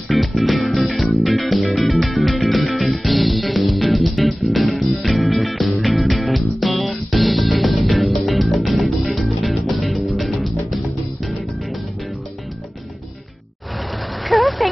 Cruising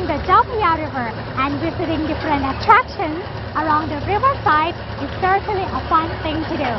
the Chao Phraya River and visiting different attractions along the riverside is certainly a fun thing to do.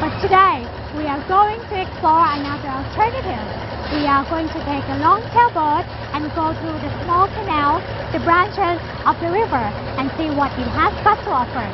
But today, we are going to explore another alternative. We are going to take a long-tail boat and go through the small canals, the branches of the river, and see what it has got to offer.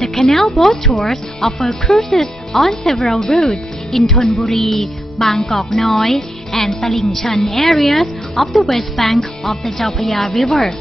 The canal boat tours offer cruises on several routes in Thonburi, Bangkok Noi, and Taling Chan areas of the west bank of the Chao Phraya River.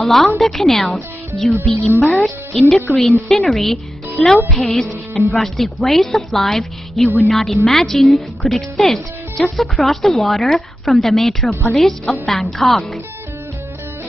Along the canals, you'll be immersed in the green scenery, slow pace, and rustic ways of life you would not imagine could exist just across the water from the metropolis of Bangkok.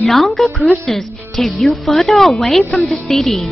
Longer cruises take you further away from the city.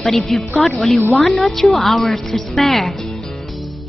But if you've got only one or two hours to spare,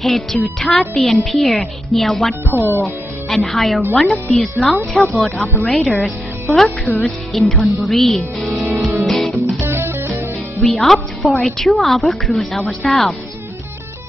head to Ta Tien Pier near Wat Po and hire one of these long-tail boat operators for a cruise in Thonburi. We opt for a two-hour cruise ourselves.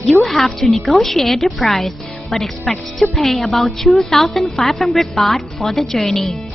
You have to negotiate the price but expect to pay about 2,500 baht for the journey.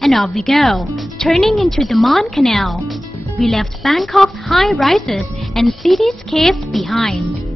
And off we go, turning into the Mon Canal. We left Bangkok's high rises and cityscapes behind.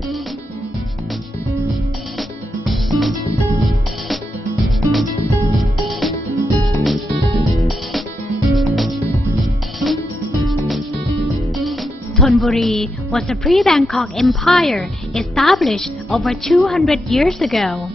Thonburi was a pre-Bangkok empire established over 200 years ago.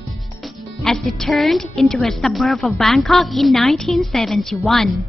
As it turned into a suburb of Bangkok in 1971,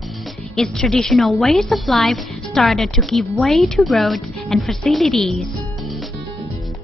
its traditional ways of life started to give way to roads and facilities.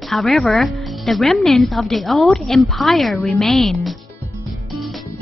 However, the remnants of the old empire remain.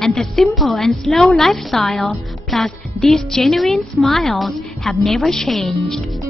And the simple and slow lifestyle, plus these genuine smiles, have never changed.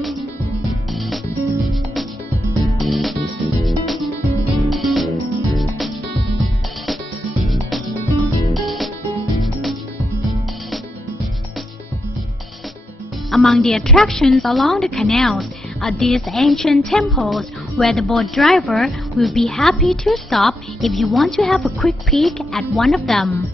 Among the attractions along the canals are these ancient temples where the boat driver will be happy to stop if you want to have a quick peek at one of them.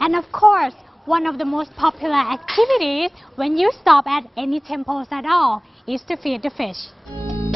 And of course, one of the most popular activities when you stop at any temples at all is to feed the fish.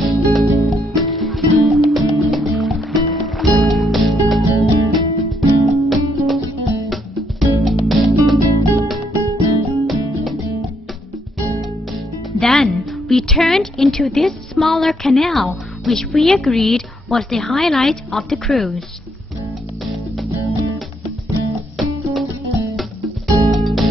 Then we turned into this smaller canal, which we agreed was the highlight of the cruise.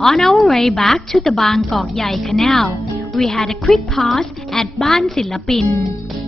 On our way back to the Bangkok Yai Canal, we had a quick pause at Ban Silapin.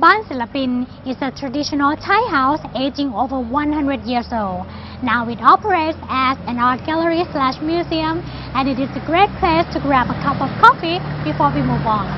Ban Silapin is a traditional Thai house aging over 100 years old. Now it operates as an art gallery slash museum and it is a great place to grab a cup of coffee before we move on.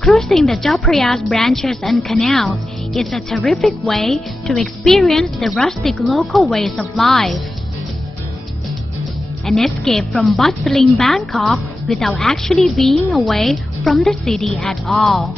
Cruising the Phraya's branches and canals is a terrific way to experience the rustic local ways of life. An escape from bustling Bangkok without actually being away from the city at all.